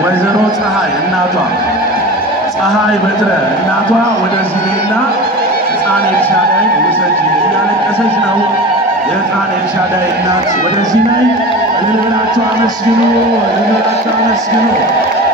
ወይዘሮ ፀሐይ እናቷ ፀሐይ በትረ እናቷ ወደዚህ ኔና ሕፃን ኤልሻዳይ ውሰጂ እያለቀሰች ነው። የሕፃን ኤልሻዳይ እናት ወደዚህ ላይ እልል ብላችሁ አመስግኑ፣ እልል ብላችሁ አመስግኑ።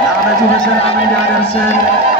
ለዓመቱ በሰላም እንዲያደርሰን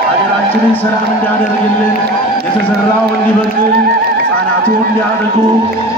ሀገራችንን ሰላም እንዲያደርግልን የተዘራው እንዲበቅል ሕፃናቱ እንዲያድጉ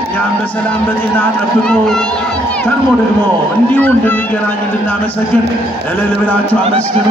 እኛም በሰላም በጤና ጠብቆ ከርሞ ደግሞ እንዲሁ እንድንገናኝ እንድናመሰግን እልል ብላችሁ አመስግኑ።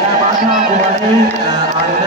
የማታ ጉባኤ አለ።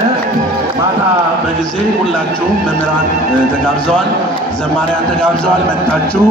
ማታ በጊዜ ሁላችሁም መምህራን ተጋብዘዋል፣ ዘማሪያን ተጋብዘዋል። መጥታችሁ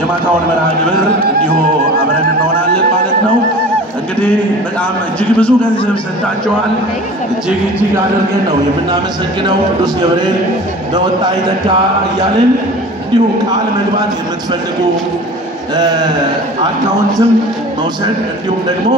የማታውን መርሃ ግብር እንዲሁ አብረን እንሆናለን ማለት ነው። እንግዲህ በጣም እጅግ ብዙ ገንዘብ ሰጥታችኋል። እጅግ እጅግ አድርገን ነው የምናመሰግነው። ቅዱስ ገብርኤል በወጣ ይተካ እያልን እንዲሁ ቃል መግባት የምትፈልጉ አካውንትም መውሰድ እንዲሁም ደግሞ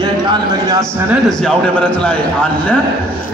የቃል መግቢያ ሰነድ እዚህ አውደ ምሕረት ላይ አለ።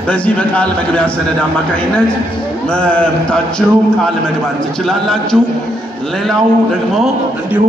በዚህ በቃል መግቢያ ሰነድ አማካኝነት መብታችሁ ቃል መግባት ትችላላችሁ። ሌላው ደግሞ እንዲሁ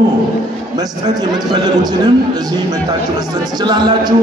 መስጠት የምትፈልጉትንም እዚህ መታችሁ መስጠት ትችላላችሁ።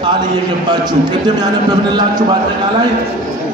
ቃል እየገባችሁ ቅድም ያነበብንላችሁ በአጠቃላይ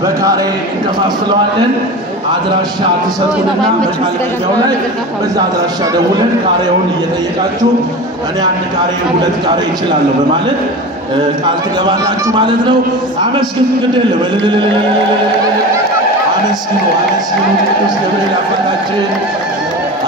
በካሬ እንከፋፍለዋለን። አድራሻ ትሰጡንና በቃል ላይ በዛ አድራሻ ደውለን ካሬውን እየጠየቃችሁ እኔ አንድ ካሬ ሁለት ካሬ ይችላለሁ በማለት ቃል ትገባላችሁ ማለት ነው። አመስግኑ ግድል አመስግኑ አመስግኑ ቅዱስ ገብርኤል አባታችን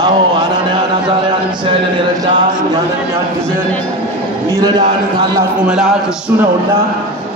አዎ አናንያን አዛርያን ሚሳኤልን የረዳ እኛንን የሚያግዘን የሚረዳን ታላቁ መልአክ እሱ ነውና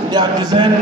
እንዲያግዘን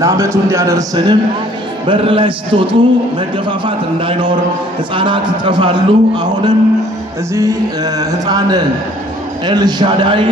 ለዓመቱ እንዲያደርስንም በር ላይ ስትወጡ መገፋፋት እንዳይኖር ሕፃናት ይጠፋሉ። አሁንም እዚህ ሕፃን ኤልሻዳይ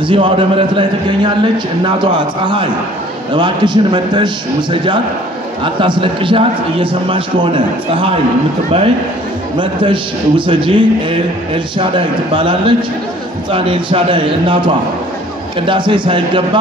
እዚህ አውደ ምሕረት ላይ ትገኛለች። እናቷ ፀሐይ እባክሽን መተሽ ውሰጃት፣ አታስለቅሻት። እየሰማሽ ከሆነ ፀሐይ የምትባይ መተሽ ውሰጂ። ኤልሻዳይ ትባላለች። ሕፃን ኤልሻዳይ እናቷ ቅዳሴ ሳይገባ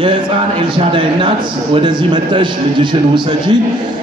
የሕፃን ኤልሻዳይ እናት ወደዚህ መተሽ ልጅሽን ውሰጂ።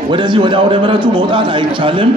ወደዚህ ወደ አውደ ምሕረቱ መውጣት አይቻልም።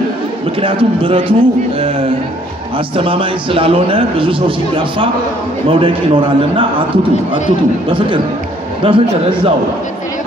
ምክንያቱም ብረቱ አስተማማኝ ስላልሆነ ብዙ ሰው ሲጋፋ መውደቅ ይኖራልና አትቱ አትቱ። በፍቅር በፍቅር እዛው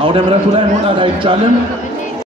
አውደ ምሕረቱ ላይ መውጣት አይቻልም።